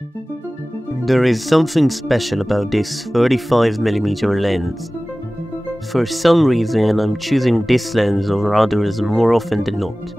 There is something special about this 35mm lens. For some reason, I'm choosing this lens over others more often than not.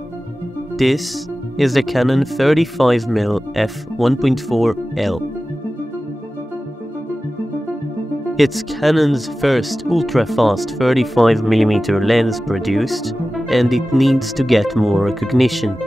This is the Canon 35mm f1.4L. It's Canon's first ultra-fast 35mm lens produced, and it needs to get more recognition.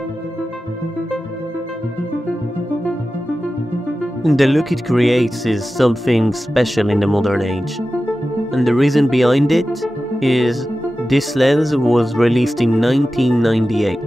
The look it creates is something special in the modern age. And the reason behind it is this lens was released in 1998.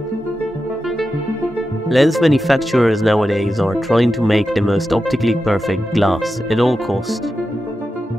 Lens manufacturers nowadays are trying to make the most optically perfect glass at all costs.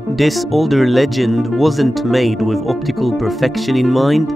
This older legend wasn't made with optical perfection in mind,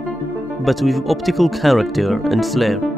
but with optical character and flair.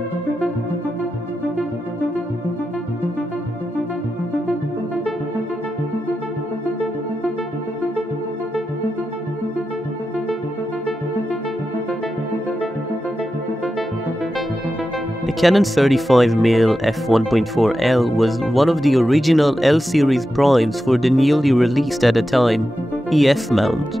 The Canon 35mm f1.4L was one of the original L series primes for the newly released at the time EF mount.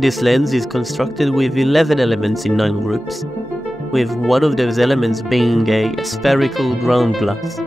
This lens is constructed with 11 elements in 9 groups, with one of those elements being aspherical ground glass.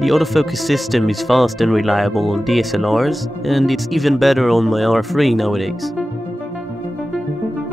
The autofocus system is fast and reliable on DSLRs, and it's even better on my R3 nowadays.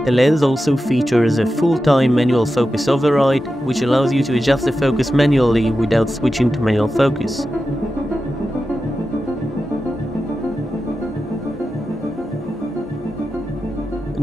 The lens also features a full-time manual focus override, which allows you to adjust the focus manually without switching to manual focus.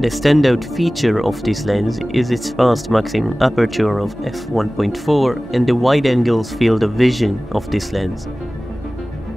The standout feature of this lens is its fast maximum aperture of f1.4 and the wide-angle field of vision of this lens,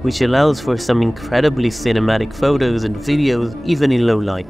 which allows for some incredibly cinematic photos and videos even in low light.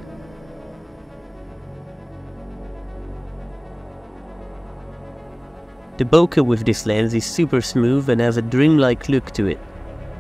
The bokeh with this lens is super smooth and has a dreamlike look to it.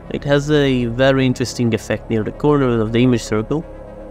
It has a very interesting effect near the corner of the image circle.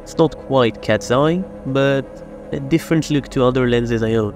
It's not quite cat's eye, but a different look to other lenses I own.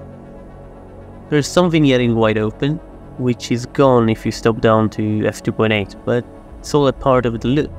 There's some vignetting wide open, which is gone if you stop down to f2.8, but it's all a part of the look.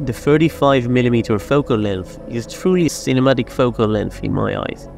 The 35mm focal length is truly a cinematic focal length in my eyes.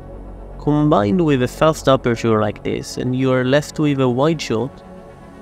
Combined with a fast aperture like this, and you are left with a wide shot,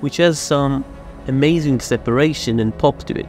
which has some amazing separation and pop to it.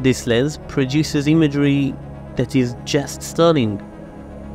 This lens produces imagery that is just stunning.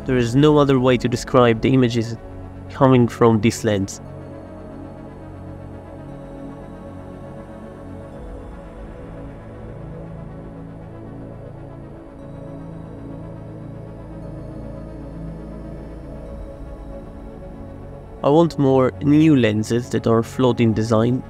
There is no other way to describe the images coming from this lens. I want more new lenses that are flawed in design,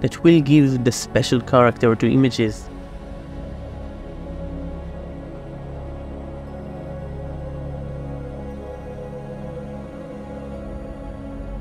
that will give the special character to images.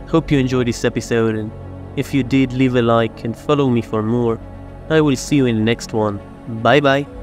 Hope you enjoyed this episode and if you did leave a like and follow me for more. I will see you in the next one. Bye bye.